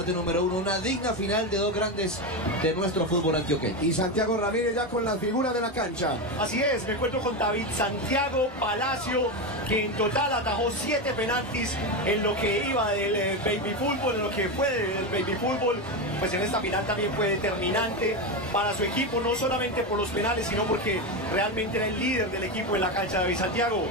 parte número uno. Una digna final de dos grandes de nuestro fútbol antioqueño. Y Santiago Ramírez ya con la figura de la cancha. Así es, me encuentro con David Santiago Palacio, que en total atajó siete penaltis en lo que iba del eh, baby fútbol, en lo que fue del baby fútbol. Pues en esta final también fue determinante para su equipo, no solamente por los penales, sino porque realmente era el líder del equipo en la cancha. David Santiago,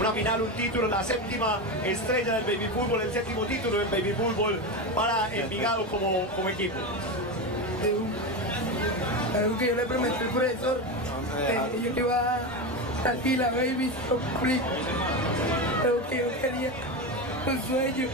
una final, un título, la séptima estrella del baby fútbol, el séptimo título del baby fútbol para Envigado como, como equipo. Algo que yo le prometí al profesor, que yo iba a aquí la baby cumplir. Algo que yo quería, un sueño.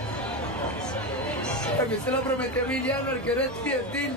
También se lo prometí a Emiliano, el que era estudiantil,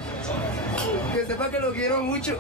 que sepa que lo quiero mucho.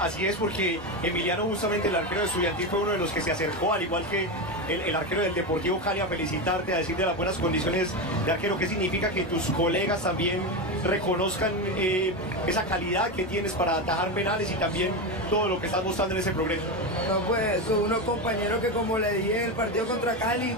Así es porque Emiliano justamente el arquero de Estudiantil fue uno de los que se acercó, al igual que el, arquero del Deportivo Cali, a felicitarte, a decir de las buenas condiciones de arquero. ¿Qué significa que tus colegas también reconozcan eh, esa calidad que tienes para atajar penales y también todo lo que estás mostrando en ese progreso? No, pues son unos compañeros que como le dije en el partido contra Cali,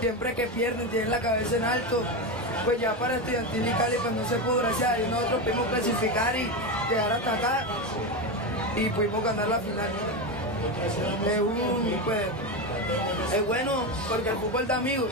siempre que pierden tienen la cabeza en alto. Pues ya para Estudiantil y Cali pues no se pudo, gracias a Dios nosotros pudimos clasificar y llegar hasta acá y pudimos ganar la final. Es un, pues, es bueno porque el fútbol da amigos,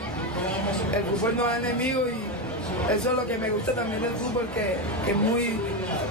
el fútbol no da enemigos y eso es lo que me gusta también del fútbol, que, que es muy,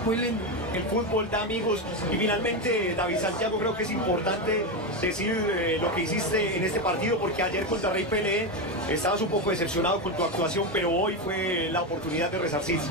muy lindo. el fútbol da amigos. Y finalmente, David Santiago, creo que es importante decir eh, lo que hiciste en este partido, porque ayer contra Rey Pelé estabas un poco decepcionado con tu actuación, pero hoy fue la oportunidad de resarcirse.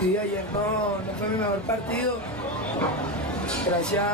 Sí, ayer no, no fue mi mejor partido. Gracias,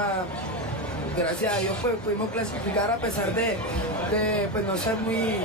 gracias a Dios pues, pudimos clasificar a pesar de, de, pues, no ser muy,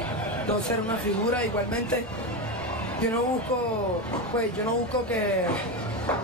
no ser una figura igualmente. Yo no busco, pues yo no busco que,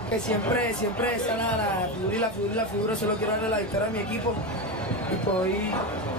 que siempre, siempre sea la, la figura y la figura y la figura, solo quiero darle la victoria a mi equipo. Y pues hoy,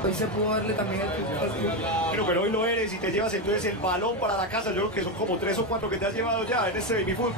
hoy se pudo darle también el club. Pero, pero hoy lo eres y te llevas entonces el balón para la casa. Yo creo que son como tres o cuatro que te has llevado ya en ese baby fútbol.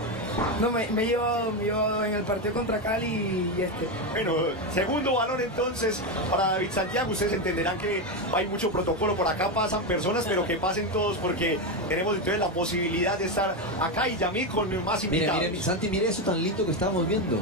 No, me, me he llevado, me he llevado en el partido contra Cali y este. Bueno, segundo balón entonces para David Santiago. Ustedes entenderán que hay mucho protocolo. Por acá pasan personas, pero que pasen todos porque tenemos entonces la posibilidad de estar acá y Yamil con más Mire, invitados. mire, Santi, mire eso tan lindo que estábamos viendo.